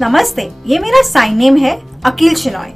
नमस्ते, ये मेरा साइन नेम है अकील शिनॉय।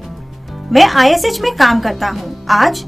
मैं आईएसएच में काम करता हूँ। आज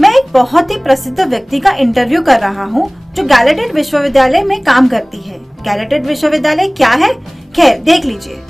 मैं एक बहुत ही प्रसिद्ध व्यक्ति का इंटरव्यू कर रहा हूँ, जो गैलेटेड विश्वविद्यालय में काम करती है। गैलेटेड विश्वविद्यालय क्या है? खैर, देख लीजिए।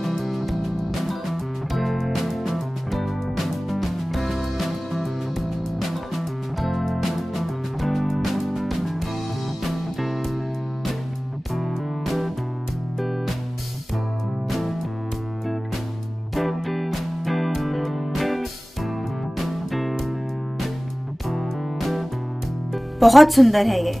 बहुत सुंदर है ये।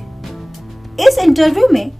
इस इंटरव्यू में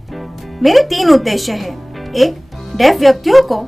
मेरे तीन उद्देश्य हैं। एक डेफ व्यक्तियों को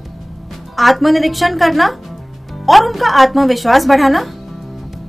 आत्मनिरीक्षण करना और उनका आत्मविश्वास बढ़ाना।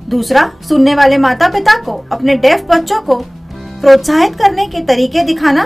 दूसरा, सुनने वाले माता पिता को अपने डेफ बच्चों को प्रोत्साहित करने के तरीके दिखाना।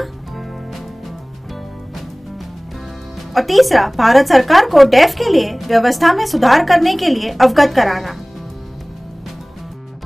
और तीसरा, भारत सरकार को डेफ के लिए व्यवस्था में सुधार करने के लिए अवगत कराना।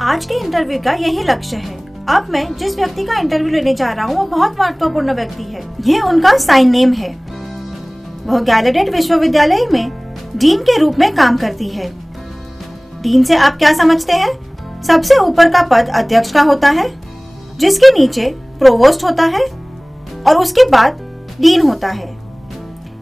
आज के इंटरव्यू का यही लक्ष्य है। अब मैं जिस व्यक्ति का इंटरव्यू लेने जा रहा हूँ, वो बहुत महत्वपूर्ण व्यक्ति है। ये उनका साइन नेम है। वह गैलेडेड विश्वविद्यालय में डीन के रूप में काम करती है। डीन से आप क्या समझते हैं? सबसे ऊपर का पद अध्यक्ष का होता है, जिसके नीचे प्रोवोस्ट होता है और उसके बाद डीन होता है।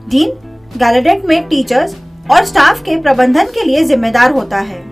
डीन गैलेडेड में टीचर्स और स्टाफ के प्रबंधन के लिए जिम्मेदार होता है।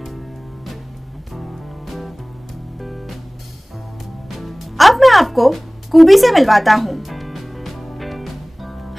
मैं आपको कूबी से मिलवाता हूँ।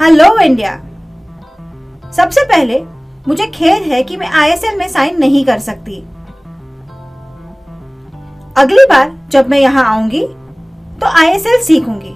Hello, India. सबसे पहले मुझे खेद है कि मैं आईएसएल में साइन नहीं कर सकती। अगली बार जब मैं यहाँ आऊँगी तो आईएसएल सीखूँगी।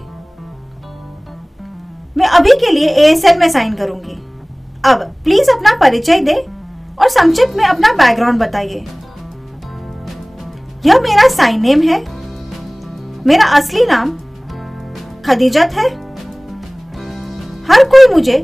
मैं अभी के लिए एएसएल में साइन करूँगी। अब प्लीज़ अपना परिचय दे और संक्षिप्त में अपना बैकग्राउंड बताइए। यह मेरा साइन नेम है। मेरा असली नाम खदीजत है। हर कोई मुझे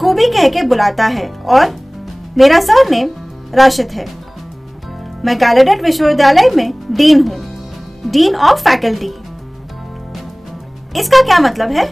कूबी कह के बुलाता है और मेरा सर नेम राशिद है। मैं गैलेडेड विश्वविद्यालय में डीन हूँ, डीन ऑफ़ फैकल्टी। इसका क्या मतलब है?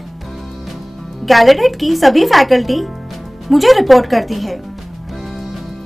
गैलेडेड की सभी फैकल्टी मुझे रिपोर्ट करती है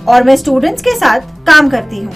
और मैं स्टूडेंट्स के साथ काम करती हूँ।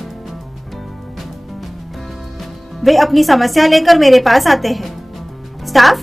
वे अपनी समस्या लेकर मेरे पास आते हैं। स्टाफ,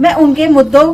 मैं उनके मुद्दों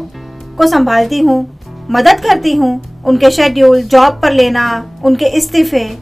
को संभालती हूँ, मदद करती हूँ, उनके शेड्यूल जॉब पर लेना, उनके इस्तीफे,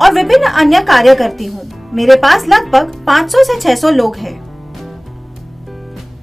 और विभिन्न अन्य कार्य करती हूँ। मेरे पास लगभग 500 से 600 लोग हैं।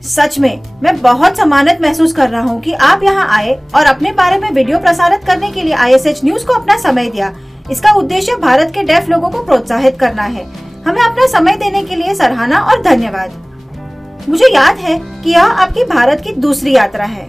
सच में, मैं बहुत सम्मानित महसूस कर रहा हूँ कि आप यहाँ आए और अपने बारे में वीडियो प्रसारित करने के लिए आईएसएच न्यूज़ को अपना समय दिया। इसका उद्देश्य भारत के डेफ लोगों को प्रोत्साहित करना है। हमें अपना समय देने के लिए सराहना और धन्यवाद। मुझे याद है कि यह आपकी भारत की दूसरी यात्रा है।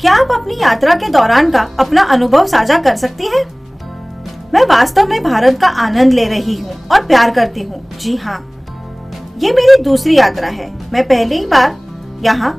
क्या आप अपनी यात्रा के दौरान का अपना अनुभव साझा कर सकती हैं? मैं वास्तव में भारत का आनंद ले रही हूँ और प्यार करती हूँ। जी हाँ ये मेरी दूसरी यात्रा है। मैं पहली बार यहाँ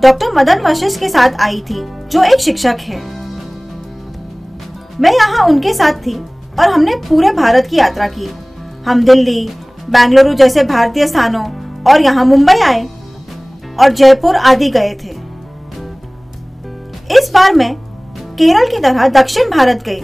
डॉक्टर मदन वशिष्ठ के साथ आई थी, जो एक शिक्षक है। मैं यहाँ उनके साथ थी और हमने पूरे भारत की यात्रा की। हम दिल्ली, बेंगलुरु जैसे भारतीय स्थानों और यहाँ मुंबई आए और जयपुर आदि गए थे। इस बार मैं केरल की तरह दक्षिण भारत गई।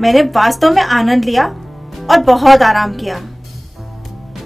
मैंने वास्तव में आनंद लिया और बहुत आराम किया।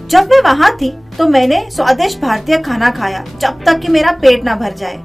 जब मैं वहाँ थी तो मैंने स्वादिष्ट भारतीय खाना खाया, जब तक कि मेरा पेट ना भर जाए।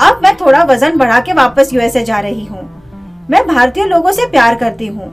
अब मैं थोड़ा वज़न बढ़ा के वापस यूएसए जा रही हूँ। मैं भारतीय लोगों से प्यार करती हूँ।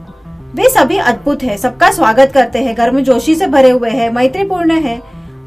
वे सभी अद्भुत है, सबका स्वागत करते हैं गर्म जोशी से भरे हुए हैं, मैत्रीपूर्ण है।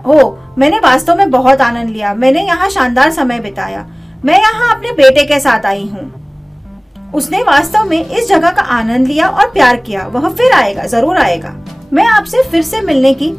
हो, मैंने वास्तव में बहुत आनंद लिया, मैंने यहाँ शानदार समय बिताया, मैं यहाँ अपने बेटे के साथ आई हूँ। उसने वास्तव में इस जगह का आनंद लिया और प्यार किया, वह फिर आएगा, ज़रूर आएगा। मैं आपसे फिर से मिलने की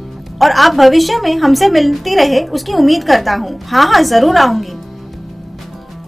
और आप भविष्य में हमसे मिलती रहे, उसकी उम्मीद करता हूँ। हाँ हाँ ज़रूर आऊँगी।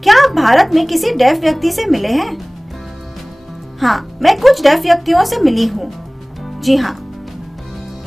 क्या आप भारत में किसी डेफ व्यक्ति से मिले हैं? हाँ मैं कुछ डेफ व्यक्तियों से मिली हूँ। जी हाँ।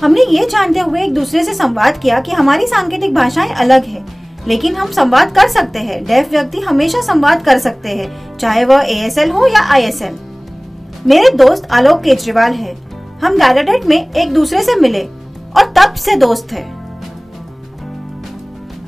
हमने ये जानते हुए एक दूसरे से संवाद किया कि हमारी सांकेतिक भाषाएँ अलग है, लेकिन हम संवाद कर सकते हैं। डेफ व्यक्ति हमेशा संवाद कर सकते हैं, चाहे वह एएसएल हो या आईएसएल मेरे दोस्त आलोक केजरीवाल है। हम गैलाडेट में एक दूसरे से मिले और तब से दोस्त है।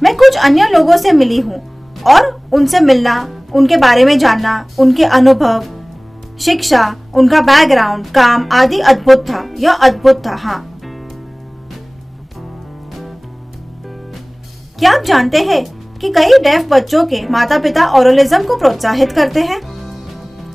मैं कुछ अन्य लोगों से मिली हूँ और उनसे मिलना, उनके बारे में जानना, उनके अनुभव शिक्षा उनका बैकग्राउंड काम आदि अद्भुत था। यह अद्भुत था हाँ। क्या आप जानते हैं कि कई डेफ बच्चों के माता पिता ओरलिज्म को प्रोत्साहित करते हैं?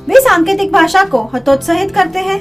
वे सांकेतिक भाषा को हतोत्साहित करते हैं।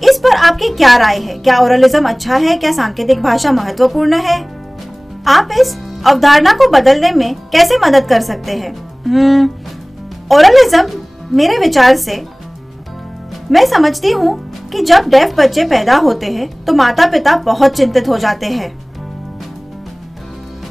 इस पर आपकी क्या राय है? क्या ओरलिज्म अच्छा है? क्या सांकेतिक भाषा महत्वपूर्ण है? आप इस अवधारणा को बदलने में कैसे मदद कर सकते हैं? ओरलिज्म हम्म, मेरे विचार से मैं समझती हूँ कि जब डेफ बच्चे पैदा होते हैं तो माता पिता बहुत चिंतित हो जाते हैं।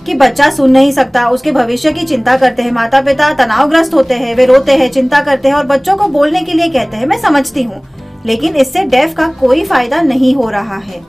कि बच्चा सुन नहीं सकता, उसके भविष्य की चिंता करते हैं माता पिता तनावग्रस्त होते हैं, वे रोते हैं, चिंता करते हैं और बच्चों को बोलने के लिए कहते हैं, मैं समझती हूँ। लेकिन इससे डेफ का कोई फ़ायदा नहीं हो रहा है।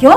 क्यों?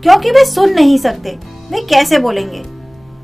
क्योंकि वे सुन नहीं सकते। वे कैसे बोलेंगे?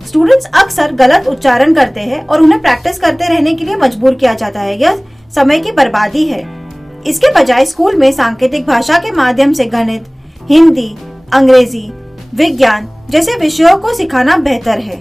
स्टूडेंट्स अक्सर गलत उच्चारण करते हैं और उन्हें प्रैक्टिस करते रहने के लिए मजबूर किया जाता है। यह समय की बर्बादी है। इसके बजाय स्कूल में सांकेतिक भाषा के माध्यम से गणित, हिंदी, अंग्रेज़ी, विज्ञान जैसे विषयों को सिखाना बेहतर है।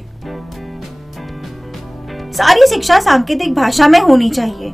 सारी शिक्षा सांकेतिक भाषा में होनी चाहिए।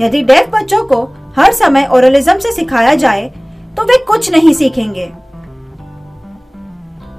यदि डेफ बच्चों को हर समय ओरलिज्म से सिखाया जाए तो वे कुछ नहीं सीखेंगे।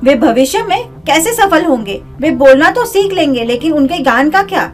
वे भविष्य में कैसे सफल होंगे? वे बोलना तो सीख लेंगे, लेकिन उनके ज्ञान का क्या?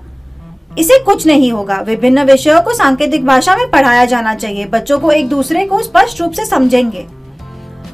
इसे कुछ नहीं होगा। विभिन्न विषयों को सांकेतिक भाषा में पढ़ाया जाना चाहिए। बच्चों को एक दूसरे को स्पष्ट रूप से समझेंगे।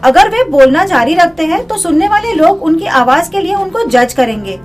अगर वे बोलना जारी रखते हैं तो सुनने वाले लोग उनकी आवाज़ के लिए उनको जज करेंगे।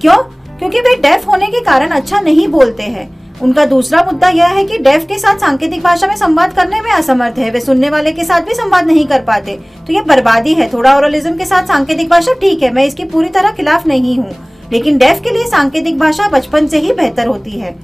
क्यों? क्योंकि वे डेफ होने के कारण अच्छा नहीं बोलते हैं। उनका दूसरा मुद्दा यह है कि डेफ के साथ सांकेतिक भाषा में संवाद करने में असमर्थ है। वे सुनने वाले के साथ भी संवाद नहीं कर पाते। तो ये बर्बादी है। थोड़ा ओरलिज्म के साथ सांकेतिक भाषा ठीक है। मैं इसकी पूरी तरह खिलाफ नहीं हूँ। लेकिन डेफ के लिए सांकेतिक भाषा बचपन से ही बेहतर होती है।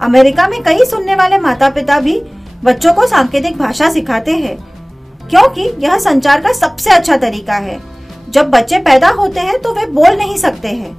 अमेरिका में कई सुनने वाले माता पिता भी बच्चों को सांकेतिक भाषा सिखाते हैं, क्योंकि यह संचार का सबसे अच्छा तरीका है। जब बच्चे पैदा होते हैं तो वे बोल नहीं सकते हैं,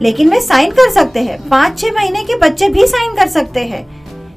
लेकिन वे साइन कर सकते हैं। पाँच छह महीने के बच्चे भी साइन कर सकते हैं।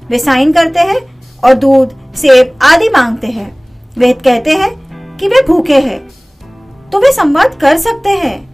वे साइन करते हैं और दूध, सेब आदि मांगते हैं। वे कहते हैं कि वे भूखे हैं तो वे संवाद कर सकते हैं।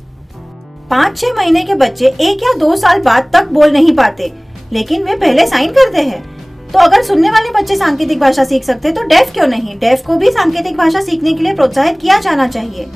पाँच छह महीने के बच्चे एक या दो साल बाद तक बोल नहीं पाते, लेकिन वे पहले साइन करते हैं। तो अगर सुनने वाले बच्चे सांकेतिक भाषा सीख सकते तो डेफ क्यों नहीं? डेफ को भी सांकेतिक भाषा सीखने के लिए प्रोत्साहित किया जाना चाहिए।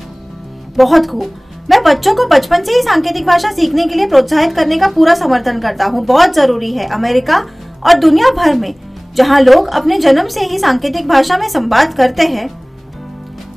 बहुत खूब। मैं बच्चों को बचपन से ही सांकेतिक भाषा सीखने के लिए प्रोत्साहित करने का पूरा समर्थन करता हूँ। बहुत ज़रूरी है अमेरिका और दुनिया भर में, जहाँ लोग अपने जन्म से ही सांकेतिक भाषा में संवाद करते हैं।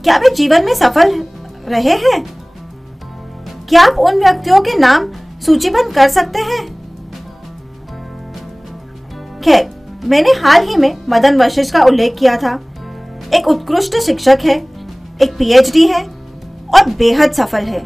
क्या वे जीवन में सफल रहे हैं? क्या आप उन व्यक्तियों के नाम सूचीबद्ध कर सकते हैं? खैर, मैंने हाल ही में मदन वशिष्ठ का उल्लेख किया था। एक उत्कृष्ट शिक्षक है, एक पीएचडी है और बेहद सफल है।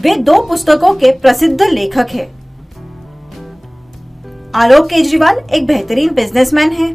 वे दो पुस्तकों के प्रसिद्ध लेखक हैं। आलोक केजरीवाल एक बेहतरीन बिजनेसमैन है।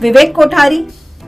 विवेक कोठारी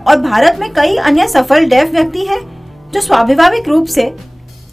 और भारत में कई अन्य सफल डेफ व्यक्ति हैं जो स्वाभाविक रूप से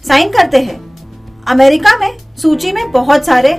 साइन करते हैं। अमेरिका में सूची में बहुत सारे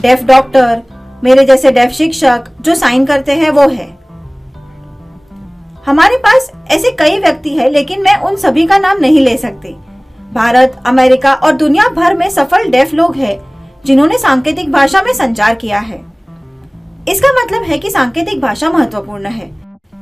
डेफ डॉक्टर, मेरे जैसे डेफ शिक्षक जो साइन करते हैं, वो है। हमारे पास ऐसे कई व्यक्ति हैं, लेकिन मैं उन सभी का नाम नहीं ले सकती। भारत, अमेरिका और दुनिया भर में सफल डेफ लोग हैं, जिन्होंने सांकेतिक भाषा में संचार किया है। इसका मतलब है कि सांकेतिक भाषा महत्वपूर्ण है।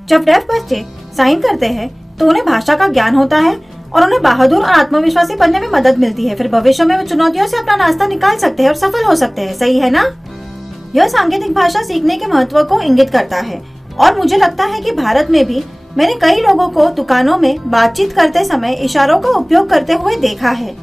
जब डेफ बच्चे साइन करते हैं तो उन्हें भाषा का ज्ञान होता है और उन्हें बहादुर और आत्मविश्वासी बनने में मदद मिलती है। फिर भविष्य में वो चुनौतियों से अपना नाश्ता निकाल सकते हैं और सफल हो सकते हैं। सही है ना? यह सांकेतिक भाषा सीखने के महत्व को इंगित करता है। और मुझे लगता है कि भारत में भी मैंने कई लोगों को दुकानों में बातचीत करते समय इशारों का उपयोग करते हुए देखा है।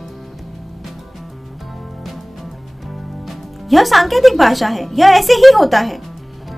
यह सांकेतिक भाषा है। यह ऐसे ही होता है।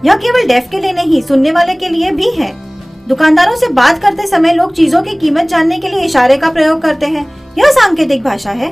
यह केवल डेफ के लिए नहीं, सुनने वाले के लिए भी है। दुकानदारों से बात करते समय लोग चीज़ों की कीमत जानने के लिए इशारे का प्रयोग करते हैं। यह सांकेतिक भाषा है।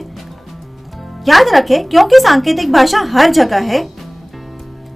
याद रखें, क्योंकि सांकेतिक भाषा हर जगह है।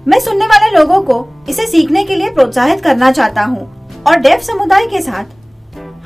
मैं सुनने वाले लोगों को इसे सीखने के लिए प्रोत्साहित करना चाहता हूँ और डेफ समुदाय के साथ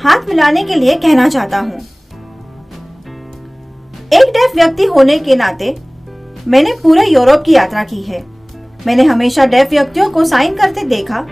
हाथ मिलाने के लिए कहना चाहता हूँ। एक डेफ व्यक्ति होने के नाते मैंने पूरे यूरोप की यात्रा की है। मैंने हमेशा डेफ व्यक्तियों को साइन करते देखा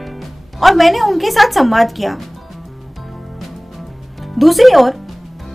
और मैंने उनके साथ संवाद किया। दूसरी ओर,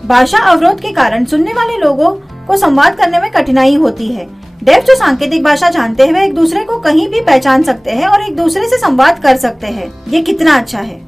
भाषा अवरोध के कारण सुनने वाले लोगों को संवाद करने में कठिनाई होती है। डेफ जो सांकेतिक भाषा जानते हैं, वे एक दूसरे को कहीं भी पहचान सकते हैं और एक दूसरे से संवाद कर सकते हैं। ये कितना अच्छा है।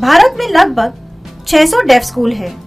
भारत में लगभग 600 डेफ स्कूल है।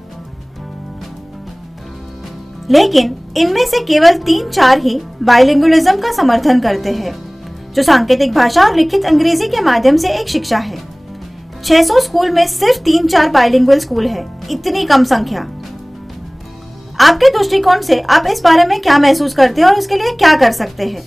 लेकिन इनमें से केवल तीन चार ही बाइलिंगुलिज्म का समर्थन करते हैं। जो सांकेतिक भाषा और लिखित अंग्रेज़ी के माध्यम से एक शिक्षा है। 600 स्कूल में सिर्फ़ तीन चार बाइलिंगुअल स्कूल है। इतनी कम संख्या। आपके दृष्टिकोण से आप इस बारे में क्या महसूस करते हैं और इसके लिए क्या कर सकते हैं?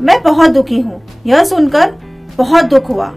मैं बहुत दुखी हूँ। यह सुनकर बहुत दुख हुआ।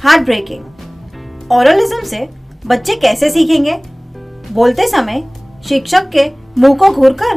हार्ट ब्रेकिंग ओरलिज्म से बच्चे कैसे सीखेंगे? बोलते समय शिक्षक के मुँह को घूरकर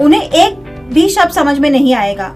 उन्हें एक भी शब्द समझ में नहीं आएगा।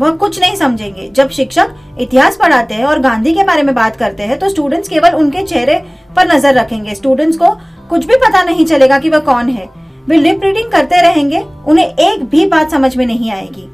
वह कुछ नहीं समझेंगे। जब शिक्षक इतिहास पढ़ाते हैं और गांधी के बारे में बात करते हैं तो स्टूडेंट्स केवल उनके चेहरे पर नज़र रखेंगे। स्टूडेंट्स को कुछ भी पता नहीं चलेगा कि वह कौन है। वे लिप रीडिंग करते रहेंगे, उन्हें एक भी बात समझ में नहीं आएगी।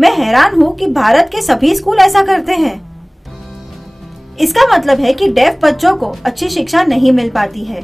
मैं हैरान हूँ कि भारत के सभी स्कूल ऐसा करते हैं। इसका मतलब है कि डेफ बच्चों को अच्छी शिक्षा नहीं मिल पाती है।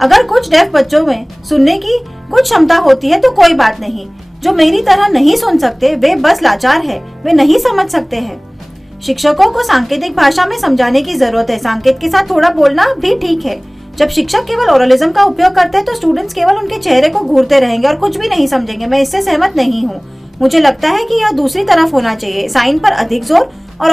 अगर कुछ डेफ बच्चों में सुनने की कुछ क्षमता होती है तो कोई बात नहीं। जो मेरी तरह नहीं सुन सकते, वे बस लाचार है, वे नहीं समझ सकते हैं। शिक्षकों को सांकेतिक भाषा में समझाने की ज़रूरत है। सांकेत के साथ थोड़ा बोलना भी ठीक है। जब शिक्षक केवल ओरलिज्म का उपयोग करते हैं तो स्टूडेंट्स केवल उनके चेहरे को घूरते रहेंगे और कुछ भी नहीं समझेंगे। मैं इससे सहमत नहीं हूँ। मुझे लगता है कि यह दूसरी तरफ़ होना चाहिए। साइन पर अधिक ज़ोर और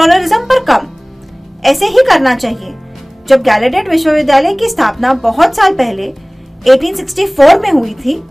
ओरलिज्म पर कम। ऐसे ही करना चाहिए। जब गैलेडेट विश्वविद्यालय की स्थापना बहुत साल पहले 1864 में हुई थी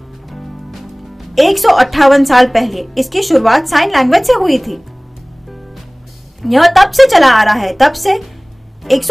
एक सौ अट्ठावन साल पहले इसकी शुरुआत साइन लैंग्वेज से हुई थी। यह तब से चला आ रहा है, तब से एक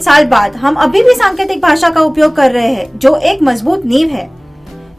साल बाद हम अभी भी सांकेतिक भाषा का उपयोग कर रहे हैं, जो एक मज़बूत नींव है।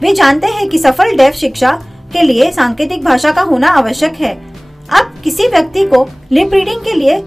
वे जानते हैं कि सफल डेफ शिक्षा के लिए सांकेतिक भाषा का होना आवश्यक है। आप किसी व्यक्ति को लिप रीडिंग के लिए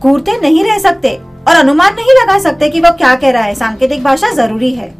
घूरते नहीं रह सकते और अनुमान नहीं लगा सकते कि वह क्या कह रहा है। सांकेतिक भाषा ज़रूरी है।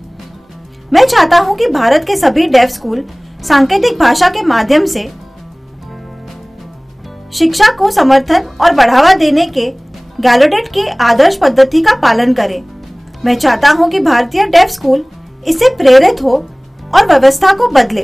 मैं चाहता हूँ कि भारत के सभी डेफ स्कूल सांकेतिक भाषा के माध्यम से शिक्षा को समर्थन और बढ़ावा देने के गैलोडेट के आदर्श पद्धति का पालन करें। मैं चाहता हूँ कि भारतीय डेफ स्कूल इससे प्रेरित हो और व्यवस्था को बदले।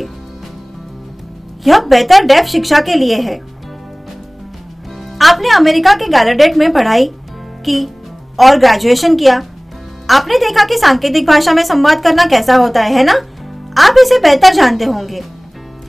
यह बेहतर डेफ शिक्षा के लिए है। आपने अमेरिका के गैलोडेट में पढ़ाई की और ग्रेजुएशन किया। आपने देखा कि सांकेतिक भाषा में संवाद करना कैसा होता है, है ना? आप इसे बेहतर जानते होंगे।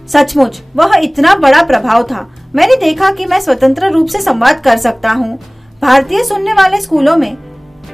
सचमुच, वह इतना बड़ा प्रभाव था। मैंने देखा कि मैं स्वतंत्र रूप से संवाद कर सकता हूँ। भारतीय सुनने वाले स्कूलों में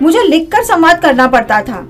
मुझे लिखकर संवाद करना पड़ता था।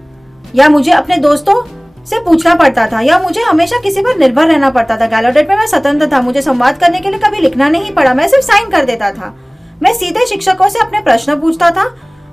या मुझे अपने दोस्तों से पूछना पड़ता था, या मुझे हमेशा किसी पर निर्भर रहना पड़ता था। गैलोडेट में मैं स्वतंत्र था, मुझे संवाद करने के लिए कभी लिखना नहीं पड़ा, मैं सिर्फ़ साइन कर देता था। मैं सीधे शिक्षकों से अपने प्रश्न पूछता था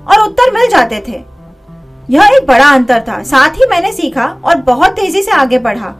और उत्तर मिल जाते थे। यह एक बड़ा अंतर था। साथ ही मैंने सीखा और बहुत तेज़ी से आगे बढ़ा।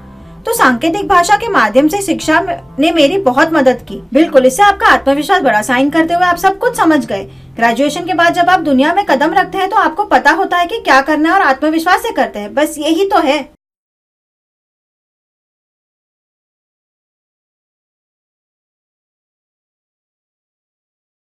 तो सांकेतिक भाषा के माध्यम से शिक्षा ने मेरी बहुत मदद की। बिल्कुल, इससे आपका आत्मविश्वास बड़ा साइन करते हुए आप सब कुछ समझ गए। ग्रेजुएशन के बाद जब आप दुनिया में कदम रखते हैं तो आपको पता होता है कि क्या करना है और आत्मविश्वास से करते हैं। बस यही तो है।